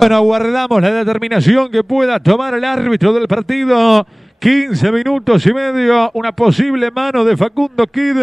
Bueno, aguardamos la determinación que pueda tomar el árbitro del partido. 15 minutos y medio, una posible mano de Facundo Kid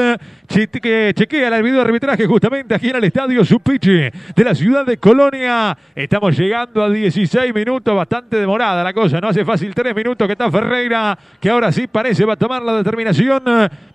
que chequea el video de arbitraje justamente aquí en el estadio Supichi de la ciudad de Colonia. Estamos llegando a 16 minutos, bastante demorada la cosa, no hace fácil 3 minutos que está Ferreira, que ahora sí parece va a tomar la determinación.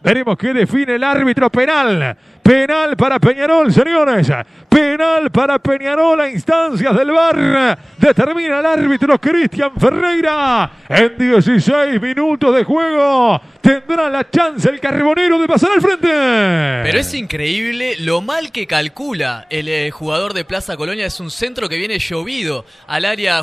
Veremos qué define el árbitro penal. Penal para Peñarol, señores. Penal para Peñarol a instancias del bar. Determina el árbitro Cristian Ferreira en 16 minutos de juego tendrá la chance el carbonero de pasar al frente. Pero es increíble lo mal que calcula el eh, jugador de Plaza Colonia. Es un centro que viene llovido al área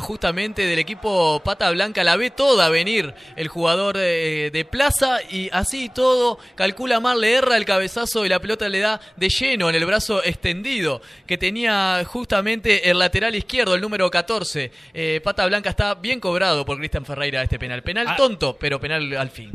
justamente del equipo Pata Blanca. La ve toda venir el jugador eh, de Plaza y así todo calcula mal, le erra el cabezazo y la pelota le da de lleno en el brazo extendido que tenía justamente el lateral izquierdo, el número 14. Eh, Pata Blanca está bien cobrado por Cristian Ferreira este penal. Penal ah. tonto, pero penal al fin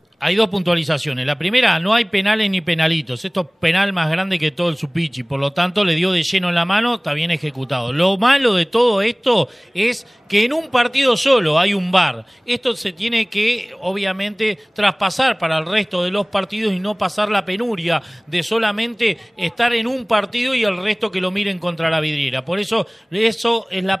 hay dos puntualizaciones. La primera, no hay penales ni penalitos. Esto es penal más grande que todo el Supichi. Por lo tanto, le dio de lleno en la mano, está bien ejecutado. Lo malo de todo esto es que en un partido solo hay un bar. Esto se tiene que, obviamente, traspasar para el resto de los partidos y no pasar la penuria de solamente estar en un partido y el resto que lo miren contra la vidriera. Por eso, eso es la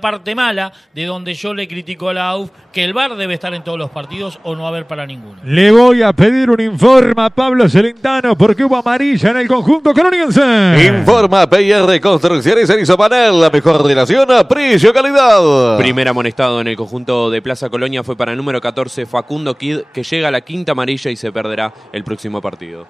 parte mala de donde yo le critico a la AUF, que el bar debe estar en todos los partidos o no haber para ninguno. Le voy a pedir un informe a Pablo Celentano porque hubo amarilla en el conjunto canoniense. Informa PR Construcciones en Panel, la mejor relación a precio calidad. Primer amonestado en el conjunto de Plaza Colonia fue para el número 14 Facundo Kid que llega a la quinta amarilla y se perderá el próximo partido.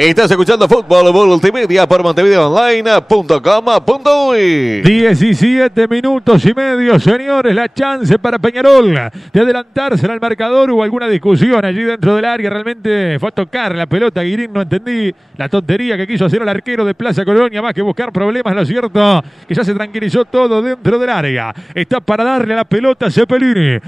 Estás escuchando Fútbol Multimedia por montevideoonline.com.uy 17 minutos y medio, señores. La chance para Peñarol de adelantarse al marcador. Hubo alguna discusión allí dentro del área. Realmente fue a tocar la pelota. Guirín no entendí la tontería que quiso hacer el arquero de Plaza Colonia. Más que buscar problemas, lo cierto, que ya se tranquilizó todo dentro del área. Está para darle la pelota a Cepelini.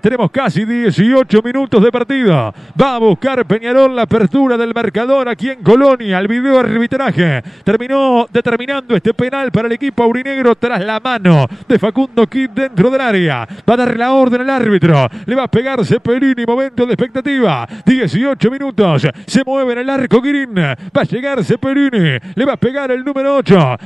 Tenemos casi 18 minutos de partido. Va a buscar Peñarol la apertura del marcador aquí en Colonia al video arbitraje. Terminó determinando este penal para el equipo aurinegro tras la mano de Facundo Kid dentro del área. Va a dar la orden al árbitro. Le va a pegar Cepelini. Momento de expectativa. 18 minutos. Se mueve en el arco Guirín. Va a llegar Cepelini. Le va a pegar el número 8.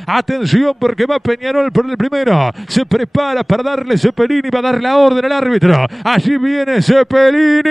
Atención porque va Peñarol por el primero. Se prepara para darle Cepelini. Va a dar la orden al árbitro. Allí viene Cepelini.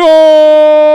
gol.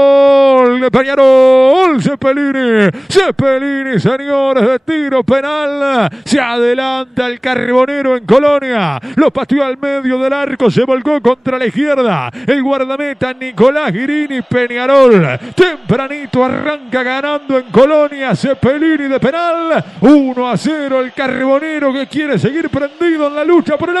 Gol de Peñarol. Cepelini. Cepelini, señores, de tiro penal. Se adelanta el carbonero en Colonia. Lo pateó al medio del arco. Se volcó contra la izquierda. El guardameta Nicolás Girini Peñarol. Tempranito arranca ganando en Colonia. Cepelini de penal. 1 a 0 el carbonero que quiere seguir prendido en la lucha por la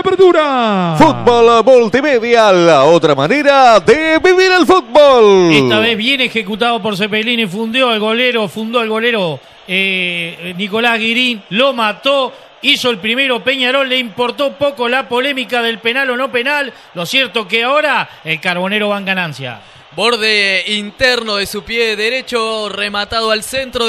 apertura. Fútbol multimedia, la otra manera de vivir el fútbol. Esta vez bien ejecutado por Cepelini. Fundió el golero, fundó el golero eh, Nicolás Guirín. Lo mató hizo el primero Peñarol, le importó poco la polémica del penal o no penal. Lo cierto que ahora el Carbonero va en ganancia. Borde interno de su pie derecho, rematado al centro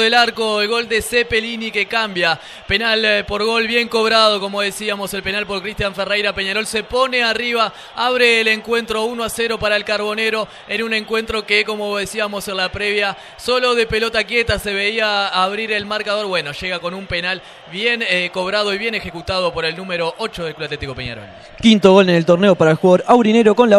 del arco, el gol de Cepelini que cambia. Penal eh, por gol bien cobrado, como decíamos, el penal por Cristian Ferreira. Peñarol se pone arriba, abre el encuentro 1 a 0 para el Carbonero, en un encuentro que, como decíamos en la previa, solo de pelota quieta se veía abrir el marcador. Bueno, llega con un penal bien eh, cobrado y bien ejecutado por el número 8 del Club Atlético Peñarol. Quinto gol en el torneo para el jugador aurinero con la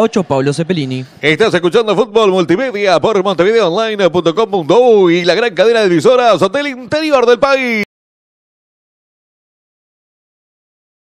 8, Pablo Cepelini. Estás escuchando fútbol multimedia por montevideoonline.com.u y la gran cadena de emisoras del interior del país.